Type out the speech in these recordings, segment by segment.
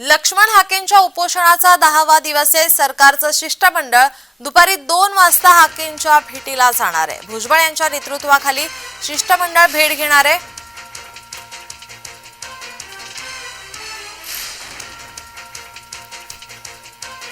लक्ष्मण हाकेंच्या उपोषणाचा दहावा दिवस आहे. सरकारचं शिष्टमंडळ दुपारी दोन वाजता हाकेंच्या भेटीला जाणार आहे. भुजबळ यांच्या नेतृत्वाखाली शिष्टमंडळ भेट घेणार आहे.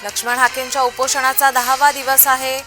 लक्ष्मण हाकेंच्या उपोषणाचा दहावा दिवस आहे.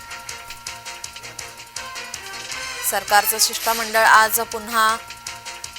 सरकारचं शिष्टमंडळ आज पुन्हा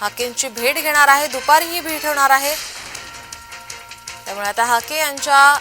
हाकेंची भेट घेणार आहे. दुपारी ही भेट होणार आहे. त्यामुळे आता हाके यांच्या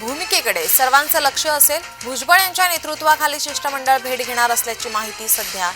भूमिकेकडे सर्वांचं लक्ष असेल. भुजबळ यांच्या नेतृत्वाखाली शिष्टमंडळ भेट घेणार असल्याची माहिती सध्या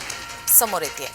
समोर येते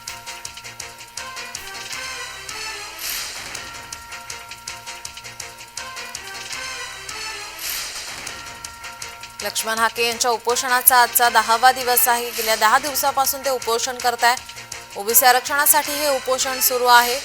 लक्ष्मण हाके यांच्या उपोषणाचा आजचा दहावा दिवस आहे. गेल्या दहा दिवसापासून ते उपोषण करत आहे ओबीसी आरक्षणासाठी हे उपोषण सुरू आहे.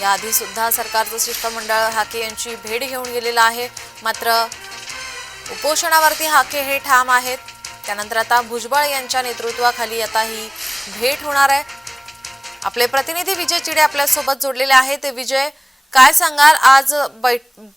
याआधी सुद्धा सरकारचं शिष्टमंडळ हाके यांची भेट घेऊन गेलेलं आहे. मात्र उपोषणावरती हाके हे ठाम आहेत. त्यानंतर आता भुजबळ यांच्या नेतृत्वाखाली आता ही भेट होणार आहे. आपले प्रतिनिधी विजय चिडे आपल्यासोबत जोडलेले आहेत. विजय काय सांगाल? आज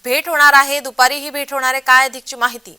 भेट होणार आहे. दुपारी ही भेट होणार आहे. काय अधिकची माहिती?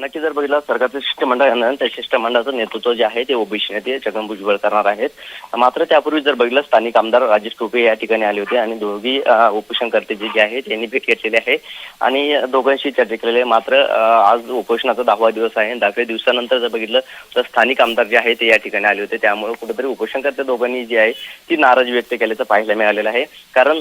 नक्की जर बघितलं सरकारचं शिष्टमंडळ त्या शिष्टमंडळाचं नेतृत्व जे आहे ते ओबीसी नेते छगन भुजबळ करणार आहेत. मात्र त्यापूर्वी जर बघितलं स्थानिक आमदार राजेश टोपे या ठिकाणी आले होते आणि दोघी उपोषणकर्ते जे जे आहेत त्यांनी भेट घेतलेली आहे. आणि दोघांशी चर्चा केलेली आहे. मात्र आज उपोषणाचा दहावा दिवस आहे दहाव्या दिवसानंतर जर बघितलं तर स्थानिक आमदार जे आहे ते या ठिकाणी आले होते. त्यामुळे कुठेतरी उपोषणकर्ते दोघांनी जी आहे ती नाराज व्यक्त केल्याचं पाहायला मिळालेलं आहे. कारण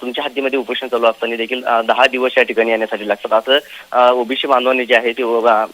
तुमच्या हद्दीमध्ये उपोषण चालू असताना देखील दहा दिवस या ठिकाणी येण्यासाठी लागतात. असं ओबीसी बांधवांनी जे आहे ते अ,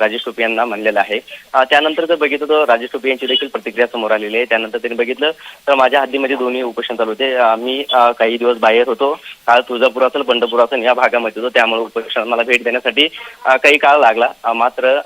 राजेश टोपे यांना म्हणलेलं आहे. त्यानंतर जर बघितलं तर राजेश टोपे यांची देखील प्रतिक्रिया समोर आलेली आहे. त्यानंतर त्यांनी बघितलं तर माझ्या हद्दीमध्ये दोन्ही उपोषण चालू होते. मी काही दिवस बाहेर होतो. काल तुळजापूर असेल पंढरपूर असेल या भागामध्ये होतो. त्यामुळे उपोषण मला भेट देण्यासाठी काही काळ लागला. मात्र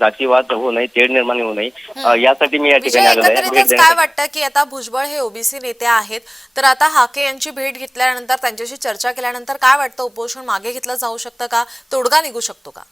जातीवाद होऊ नये तेढ निर्माण होऊ नये यासाठी मी या ठिकाणी आलेलो आहे. काय वाटतं की आता भुजबळ हे ओबीसी नेते आहेत? तर आता हाके यांची भेट घेतल्यानंतर त्यांच्याशी चर्चा केल्यानंतर काय वाटतं? उपोषण मागे घेतलं जाऊ शकतं का? तोडगा निघू शकतो का?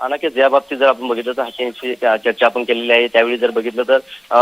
आणि नक्कीच या बाबतीत जर आपण बघितलं तर हाकेंची चर्चा आपण केलेली आहे. त्यावेळी जर बघितलं तर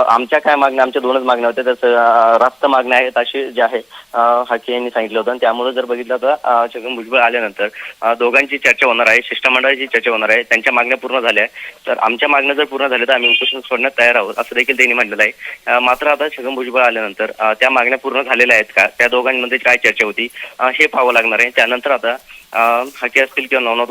आमच्या काय मागण्या आमच्या दोनच मागण्या होत्या. तर रास्त मागण्या आहेत अशी जे आहे अ, हाके यांनी सांगितलं होतं. आणि त्यामुळे जर बघितलं तर छगन भुजबळ आल्यानंतर दोघांची चर्चा होणार आहे. शिष्टमंडळाची चर्चा होणार आहे. त्यांच्या मागण्या पूर्ण झाल्या आहेत. तर आमच्या मागण्या जर पूर्ण झाल्या तर आम्ही उपोषण सोडण्यात तयार आहोत असं देखील त्यांनी म्हटलेलं आहे. मात्र आता छगन भुजबळ आल्यानंतर त्या मागण्या पूर्ण झालेल्या आहेत का? त्या दोघांमध्ये काय चर्चा होती? हे पाहावं लागणार आहे. त्यानंतर आता हाके असतील किंवा नवनाथ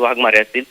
वाघमारे असतील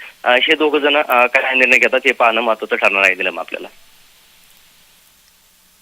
हे दोघ जण काय निर्णय घेतात हे पाहणं महत्वाचं ठरणार आहे दिलं आपल्याला.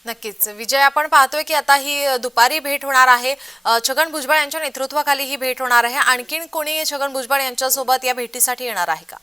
नक्कीच. विजय आपण पाहतोय की आता ही दुपारी भेट होणार आहे. छगन भुजबळ यांच्या नेतृत्वाखाली ही भेट होणार आहे. आणखीन कोणी छगन भुजबळ यांच्यासोबत या भेटीसाठी येणार आहे का?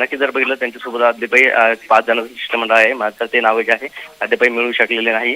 नक्की जर बघितलं त्यांच्यासोबत अद्यापही पाच जणांचं शिष्टमंडळ आहे. मात्र ते नाव जे आहे अद्यापही मिळू शकलेले नाही.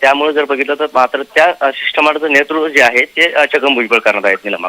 त्यामुळे जर बघितलं तर मात्र त्या शिष्टमंडळाचं नेतृत्व जे आहे ते छगन भुजबळ करणार आहेत निलम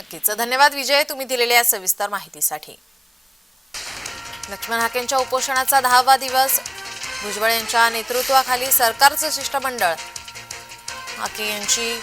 नक्कीच. धन्यवाद विजय तुम्ही दिलेल्या या सविस्तर माहितीसाठी. लक्ष्मण हाकेंच्या उपोषणाचा दहावा दिवस. भुजबळ यांच्या नेतृत्वाखाली सरकारचं शिष्टमंडळ. हाके यांची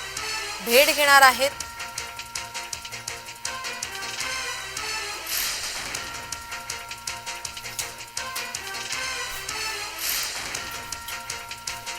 भेट घेणार आहेत.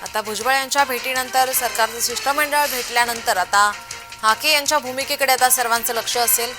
आता भुजबळ यांच्या भेटीनंतर सरकारचं शिष्टमंडळ भेटल्यानंतर आता हाके यांच्या भूमिकेकडे आता सर्वांचं लक्ष असेल.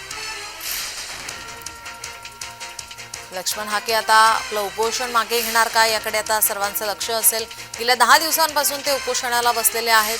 लक्ष्मण हाके आता आपलं उपोषण मागे घेणार का याकडे आता सर्वांचं लक्ष असेल. गेल्या दहा दिवसांपासून ते उपोषणाला बसलेले आहेत.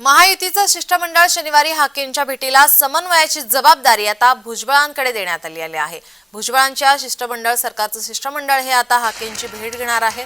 महायुतीचं शिष्टमंडळ शनिवारी हाकेंच्या भेटीला समन्वयाची जबाबदारी आता भुजबळांकडे देण्यात आली आहे. भुजबळांच्या शिष्टमंडळ सरकारचं शिष्टमंडळ हे आता हाकेंची भेट घेणार आहे.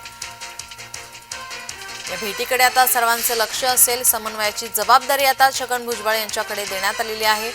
या भेटीकडे आता सर्वांचं लक्ष असेल. समन्वयाची जबाबदारी आता छगन भुजबळ यांच्याकडे देण्यात आलेली आहे.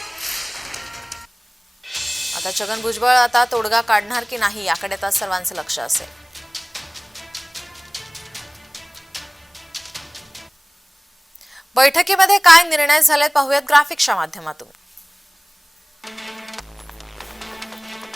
आता छगन भुजबळ आता तोडगा काढणार की नाही याकडे आता सर्वांचं लक्ष असेल. बैठकीमध्ये काय निर्णय झालेत पाहूयात ग्राफिक्सच्या माध्यमातून.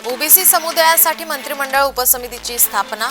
ओबीसी समुदायासाठी मंत्रिमंडळ उपसमितीची स्थापना.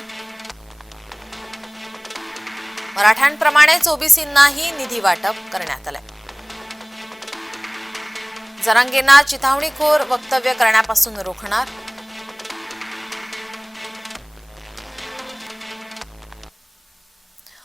मराठ्यांप्रमाणेच ओबीसींनाही निधी वाटप करण्यात आलंय. जरांगेंना चिथावणीखोर वक्तव्य करण्यापासून रोखणार.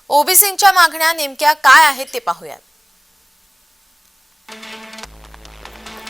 ओबीसींच्या मागण्या नेमक्या काय आहेत ते पाहूयात.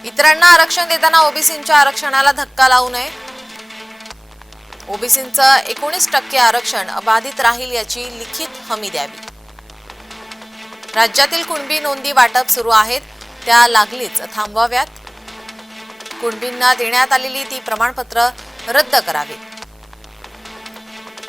इतरांना आरक्षण देताना ओबीसींच्या आरक्षणाला धक्का लावू नये. ओबीसींचं एकोणीस टक्के आरक्षण अबाधित राहील याची लिखित हमी द्यावी. राज्यातील कुणबी नोंदी वाटप सुरू आहेत त्या लागलीच थांबवाव्यात. कुणबींना देण्यात आलेली ती प्रमाणपत्र रद्द करावी.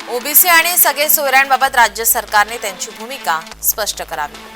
ओबीसी आणि सगळे सोयऱ्यांबाबत राज्य सरकारने त्यांची भूमिका स्पष्ट करावी.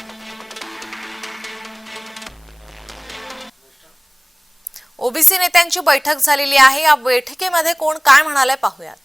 ओबीसी नेत्यांची बैठक झालेली आहे. या बैठकीमध्ये कोण काय म्हणाले पाहूयात.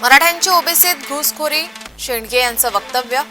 मराठ्यांची ओबीसीत घुसखोरी शेंडगे यांचं वक्तव्य.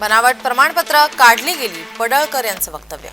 बनावट प्रमाणपत्र काढली गेली पडळकर यांचं वक्तव्य.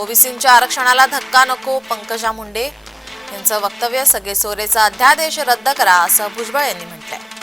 ओबीसींच्या आरक्षणाला धक्का नको पंकजा मुंडे यांचं वक्तव्य. सगळे सोरेचा अध्यादेश रद्द करा असं भुजबळ यांनी म्हटलंय.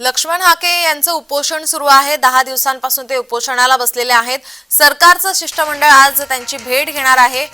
लक्ष्मण हाके यांचं उपोषण सुरू आहे. दहा दिवसांपासून ते उपोषणाला बसलेले आहेत. सरकारचं शिष्टमंडळ आज त्यांची भेट घेणार आहे.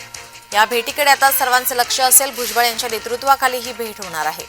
या भेटीकडे आता सर्वांचं लक्ष असेल. भुजबळ यांच्या नेतृत्वाखाली ही भेट होणार आहे.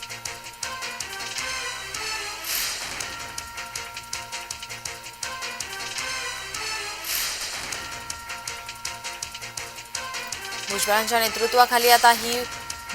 भुजबळांच्या नेतृत्वाखाली आता ही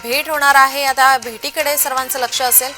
भेट होणार आहे. आता भेटीकडे सर्वांचं लक्ष असेल.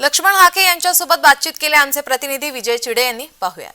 लक्ष्मण हाके यांच्यासोबत बातचीत केल्या आमचे प्रतिनिधी विजय चिडे यांनी. पाहूया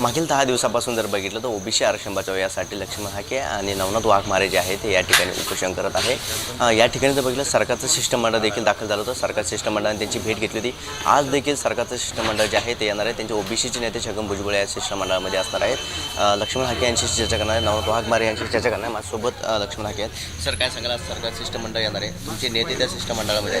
मागील दहा दिवसापासून जर बघितलं तर ओबीसी आरक्षण बचाव यासाठी लक्ष्मण हाके आणि नवनाथ वाघमारे जे आहेत ते या ठिकाणी उपोषण करत आहे. या ठिकाणी जर बघितलं सरकारचं शिष्टमंडळ देखील दाखल झालं होतं. सरकार शिष्टमंडळाने त्यांची भेट घेतली होती. आज देखील सरकारचं शिष्टमंडळ जे आहे ते येणार आहे. त्यांचे ओबीसीचे नेते छगन भुजबळ या शिष्टमंडळामध्ये असणार आहेत. लक्ष्मण हाके यांची चर्चा करणार आहे. नवनाथ वाघमारे यांची चर्चा करणार आहे. माझ्यासोबत लक्ष्मण हाके आहेत. सर काय सांगाल? आज सरकार शिष्टमंडळ येणार आहे. तुमचे नेते त्या शिष्टमंडळामध्ये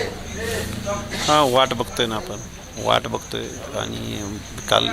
आहेत. हां वाट बघतोय ना आपण. वाट बघतोय आणि काल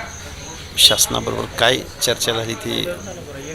शासनाबरोबर काय चर्चा झाली ती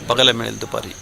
बघायला मिळेल दुपारी.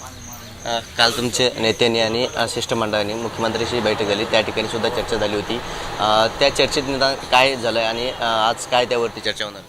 अ, काल तुमचे नेत्यांनी आणि अ, शिष्टमंडळाने मुख्यमंत्र्यांची बैठक झाली. त्या ठिकाणी सुद्धा चर्चा झाली होती. अ, त्या चर्चेत निदान काय झालं आणि अ, आज काय त्यावरती चर्चा होणार?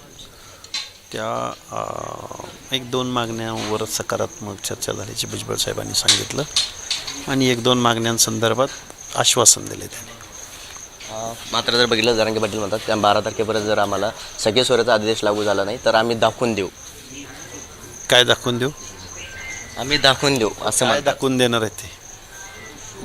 त्या अं, एक दोन मागण्यांवर सकारात्मक चर्चा झाल्याचे भुजबळ साहेबांनी सांगितलं. आणि एक दोन मागण्यांसंदर्भात आश्वासन दिले त्यांनी. मात्र जर बघितलं जरांगे पाटील म्हणतात त्या बारा तारखेपर्यंत जर आम्हाला सगळे सोयऱ्याचा आदेश लागू झाला नाही तर आम्ही दाखवून देऊ. काय दाखवून देऊ? आम्ही दाखवून देऊ असं काय म्हणतात. दाखवून देणार आहे ते?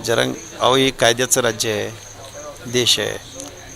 जरंग अहो हे कायद्याचं राज्य आहे देश आहे.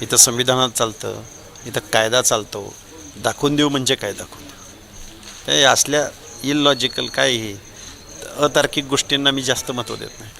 इथं संविधानात चालतं इथं कायदा चालतो. दाखवून देऊ म्हणजे काय दाखवून देऊ? ते असल्या इलॉजिकल काय हे? अतार्किक गोष्टींना मी जास्त महत्त्व देत नाही.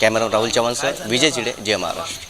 कॅमेरा राहुल चव्हाण सर विजय चिडे जय महाराष्ट्र.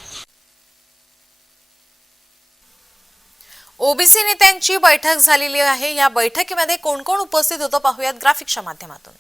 ओबीसी नेत्यांची बैठक झालेली आहे. या बैठकीमध्ये कोण कोण उपस्थित होतं पाहूयात ग्राफिक्सच्या माध्यमातून.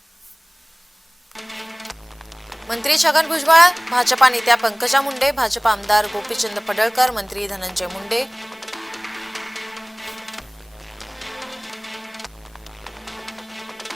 मंत्री छगन भुजबळ भाजपा नेत्या पंकजा मुंडे भाजपा आमदार गोपीचंद पडळकर मंत्री धनंजय मुंडे.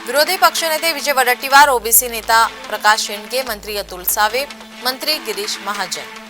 विरोधी पक्षनेते विजय वडट्टीवार ओबीसी नेता प्रकाश शेंडगे मंत्री अतुल सावे मंत्री गिरीश महाजन.